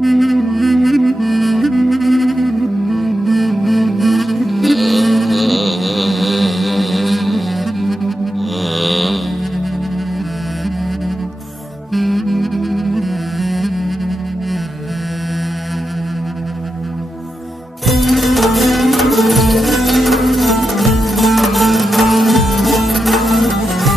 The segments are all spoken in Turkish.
Mm-hmm.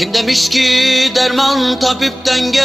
Kim demiş ki derman tabipten gelir?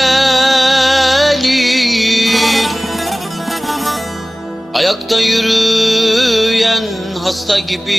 Ayakta yürüyen hasta gibiyim.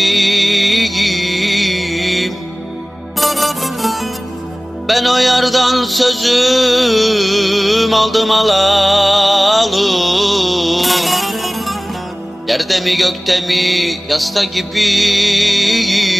Ben o yardan sözüm aldım alalı. Yerde mi gökte mi yasta gibiyim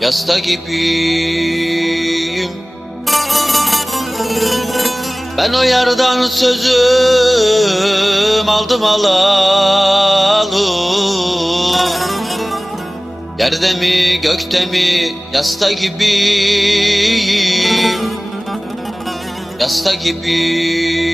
Yasta gibiyim. Ben o yardan sözüm aldım alalı. Yerde mi gökte mi yasta gibiyim. Yasta gibiyim.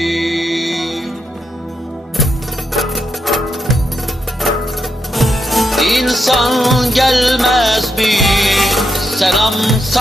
İnsan gelmez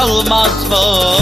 salmaz mı?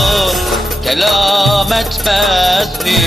Kelam etmez mi?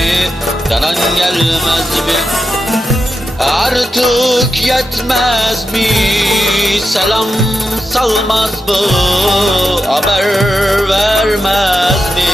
Canan gelmez mi? Artık yetmez mi? Selam salmaz mı? Haber vermez mi?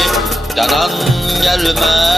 Canan gelmez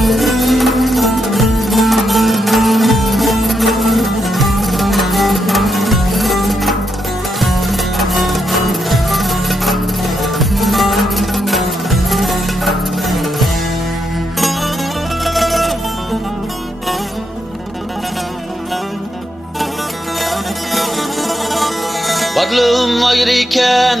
Varlığım ayrıyken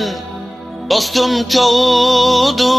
dostum çoğudu.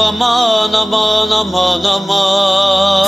Aman aman aman aman.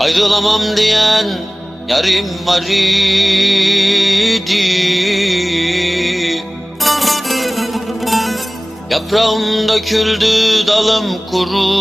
Ayrılamam diyen yarim var idi. Yaprağım döküldü dalım kurudu.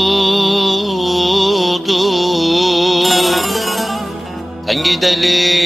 Sen gideli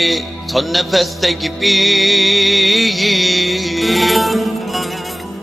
son nefeste gibiyim.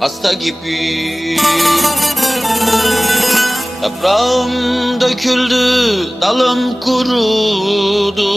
Hasta gibi Yaprağım döküldü dalım kurudu.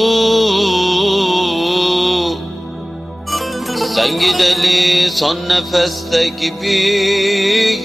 Sen gideli son nefeste gibiyim.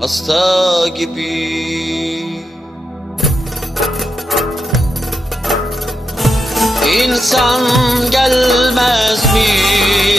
Hasta gibi İnsan gelmez mi?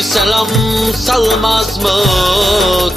Selam salmaz mı?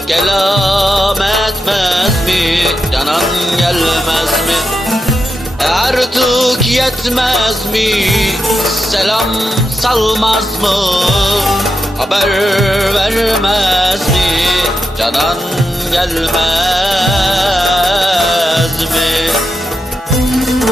Kelam etmez mi? Canan gelmez mi? Artık yetmez mi? Selam salmaz mı? Haber vermez mi? Canan gelmez mi?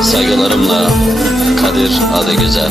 Saygılarımla Kadir adı güzel.